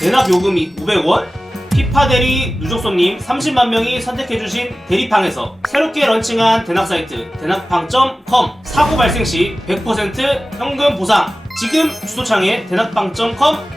대납 요금이 500원? 피파 대리 누적손님 30만 명이 선택해주신 대리팡에서 새롭게 런칭한 대납 사이트 대납팡.com 사고 발생 시 100% 현금 보상. 지금 주소창에 대납팡.com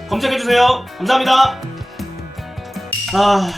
검색해주세요. 감사합니다. 아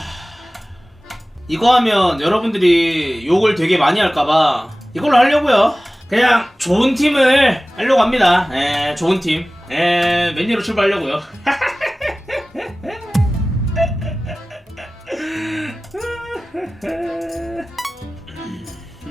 이거 하면 여러분들이 욕을 되게 많이 할까봐 이걸로 하려고요. 그냥 좋은 팀을 하려고 합니다. 에 좋은 팀. 에, 맨유로 출발하려고요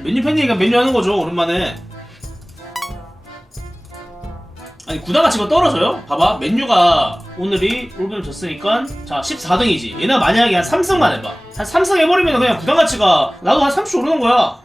맨유 팬이니까 맨유 하는 거죠 오랜만에. 아니 구단 가치가 떨어져요? 봐봐 맨유가 오늘이 올브를 졌으니까 자 14등이지. 얘네 만약에 한 3승만 해봐. 한 3승 해버리면 그냥 구단 가치가 나도 한 30씩 오르는 거야.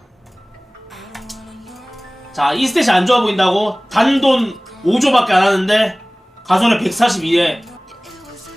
자 이 스탯이 안 좋아 보인다고 단돈 5조밖에 안 하는데 가손에 142에.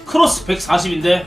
크로스 140인데.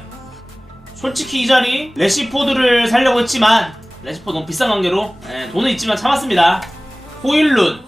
솔직히 이 자리 레시포드를 살려고 했지만 레시포드 너무 비싼 관계로 예, 돈은 있지만 참았습니다. 호일룬.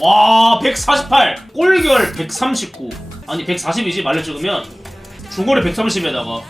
와 148 골결 139 아니 140이지? 말려 찍으면. 중거리 130에다가.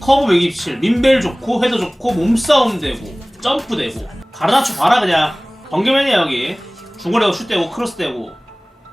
커브 127 민벨 좋고 헤더 좋고 몸싸움 되고 점프 되고. 가르나초 봐라 그냥. 번개맨이야 여기. 중거리가 슛 되고 크로스 되고.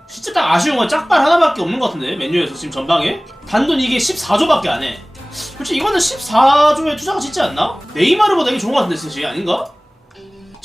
진짜 딱 아쉬운 건 짝발 하나밖에 없는 것 같은데 메뉴에서 지금 전방에? 단돈 이게 14조밖에 안해. 솔직히 이거는 14조에 투자가 짓지 않나? 네이마르보다 이게 좋은 것 같은데 스시 아닌가?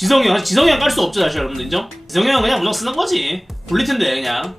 지성이 형, 지성이 형 깔 수 없죠, 사실 여러분들 인정? 지성이 형은 그냥 무조건 쓰는 거지. 굴릴 텐데, 그냥.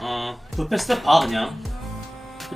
어, 부패 스텝 봐, 그냥.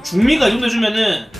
중미가 이 정도 해주면은,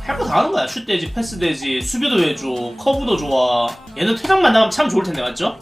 할 거 다 하는 거야. 슛 되지, 패스 되지, 수비도 해줘, 커브도 좋아. 얘는 퇴장만 나가면 참 좋을 텐데, 맞죠?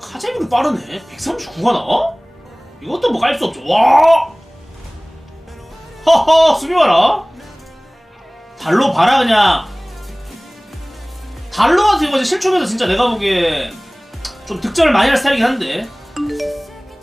카제미로 빠르네. 139가 나와? 이것도 뭐 깔 수 없죠. 와! 허허, 수비 봐라. 달로 봐라, 그냥. 달로한테 이거 실축해서 진짜 내가 보기에 좀 득점을 많이 할 스타일이긴 한데.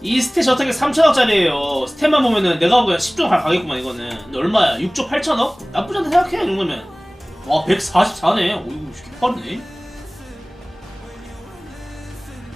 이 스탯이 어떻게 3천억짜리예요. 스탯만 보면은 내가 보기엔 10조 가- 가겠구만 이거는. 근데 얼마야? 6조 8천억? 나쁘지 않다 생각해 이 정도면. 와 144네. 오 이거 이렇게 빠르네.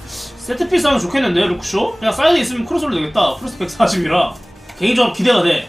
세트피스 하면 좋겠는데 루크쇼? 그냥 사이드에 있으면 크로스로 되겠다. 크로스 140이라. 개인적으로 기대가 돼.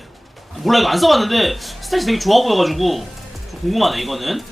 몰라 이거 안 써봤는데 스탯이 되게 좋아 보여가지고 좀 궁금하네 이거는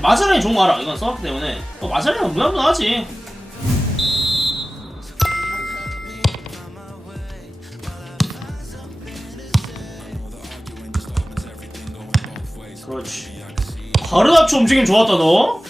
마자렌이 좋은 거 알아 이건 써봤기 때문에. 어, 마자렌은 무난무난하지. 그렇지. 가르나초 움직임 좋았다 너.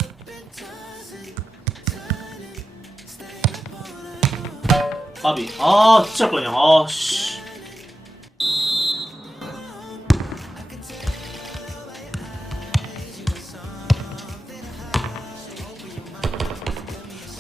까비. 아 진짜 그냥 아씨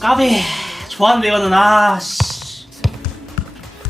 까비. 좋았는데 이거는. 아씨.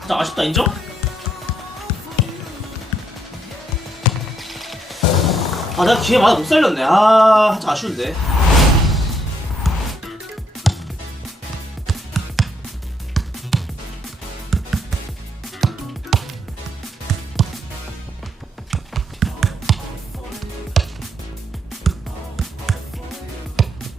진짜 아쉽다 인정? 아 내가 기회 많아 못 살렸네. 아 진짜 아쉬운데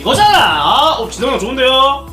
이거잖아. 아 어, 지성이 형 좋은데요?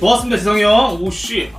좋았습니다 지성이 형. 오 씨.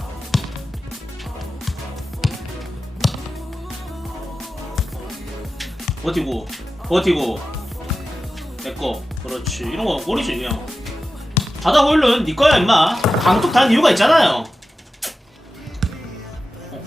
버티고 버티고. 내꺼 그렇지. 이런 거 꼴이지 그냥. 바다 호일은 니 거야 임마. 강뚝 단 이유가 있잖아요. 어.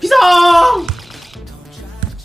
비상!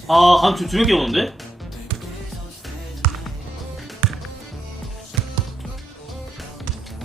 아 강투 두명 깨우는데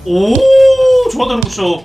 오 좋았다 루쿠쇼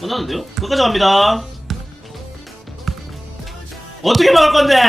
끝났는데요? 끝까지 갑니다. 어떻게 막을 건데?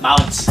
마운트.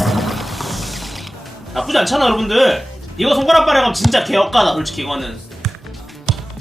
나쁘지 않잖아, 여러분들. 이거 손가락 빨아가면 진짜 개역가다, 솔직히 이거는.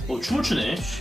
어, 춤을 추네. 씨.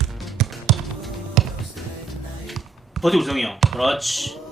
버티고 우성이 형. 그렇지.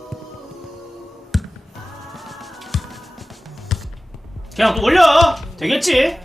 그냥 또 올려! 되겠지?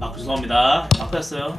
아, 죄송합니다. 마크였어요.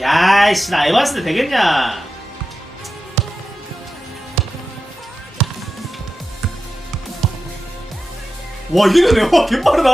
야이씨 나 에반스 때 되겠냐 와 이게 되네 와 개빠르다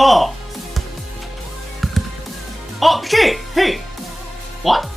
아 PK 헤이 what?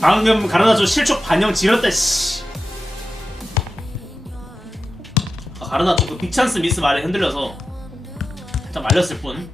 방금 가르나초 실축 반영 지렸다 씨 가르나초 그 빅찬스 미스 말에 흔들려서 살짝 말렸을 뿐.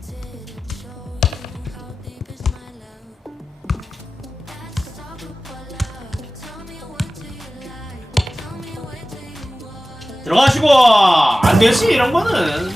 들어가시고 안되지 이런 거는.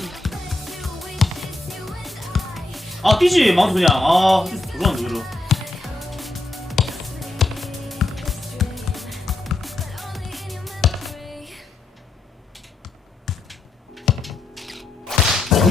아 뛰지 마운트 그냥. 아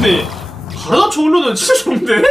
근데 가르다 초울로는 진짜 좋은데?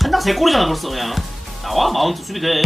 한장 세 골이잖아 벌써 그냥. 나와 마운트 수비돼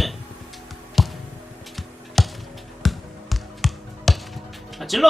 아 찔러.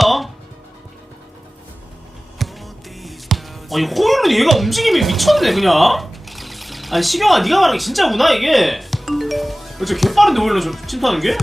아니 호일은 얘가 움직임이 미쳤네 그냥. 아니 시경아 네가 말한 게 진짜구나 이게. 어, 저 개빠른데 호일은 저 침투하는 게?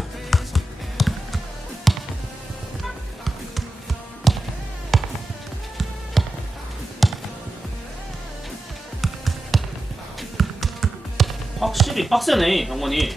확실히 빡세네 병원이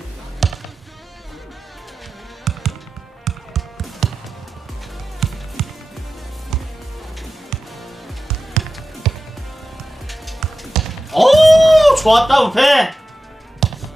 오 좋았다 우패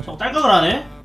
저거 딸깍을 하네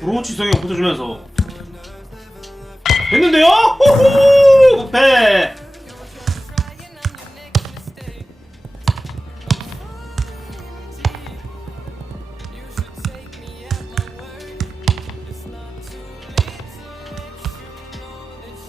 브로치 성형 붙어주면서 됐는데요? 호호 우패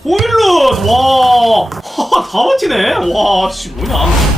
호일럿 와, 하, 다 버티네. 와, 씨 뭐냐?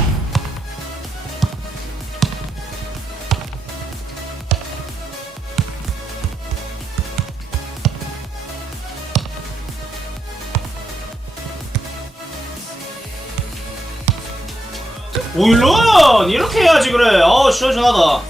호일럿 이렇게 해야지 그래. 어, 시원시원하다.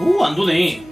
오, 안 도네.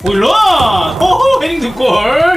보일러! 호호! 헤딩 득골!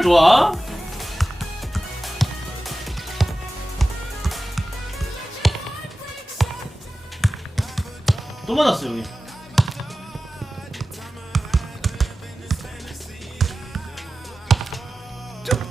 또 맞았어, 여기.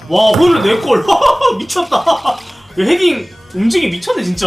와, 호일러 4골! 미쳤다! 야, 헤딩 움직임 미쳤네, 진짜.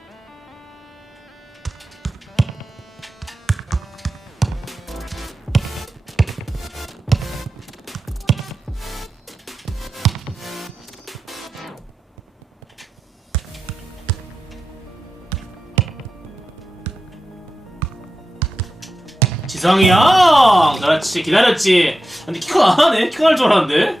지성이 형! 그렇지, 기다렸지. 근데 키컨 안 하네? 키컨 할줄 알았는데?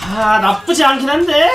아, 나쁘지 않긴 한데?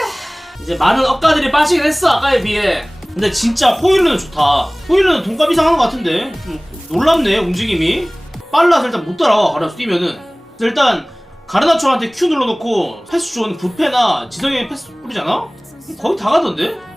이제 많은 억가들이 빠지긴 했어, 아까에 비해. 근데 진짜 호일르는 좋다. 호일르는 돈값 이상 하는 것 같은데? 좀 놀랍네, 움직임이. 빨라서 일단 못 따라와, 가르나초 뛰면은. 일단, 가르나초한테 Q 눌러놓고 패스 좋은 부페나 지성이 형이 패스 뿌리잖아? 거의 다 가던데?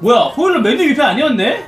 뭐야 호일러 맨유 위패 아니었네?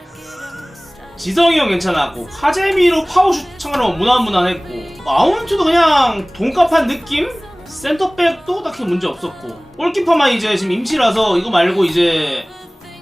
지성이 형 괜찮았고 카제미로 파워슛 청하는 무난무난했고 마운트도 그냥 돈값한 느낌? 센터백도 딱히 문제 없었고 골키퍼만 이제 지금 임시라서 이거 말고 이제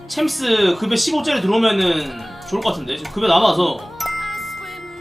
챔스 급여 15짜리 들어오면은 좋을 것 같은데 지금 급여 남아서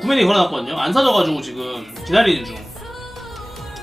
구매이 걸어놨거든요 안 사져가지고 지금 기다리는 중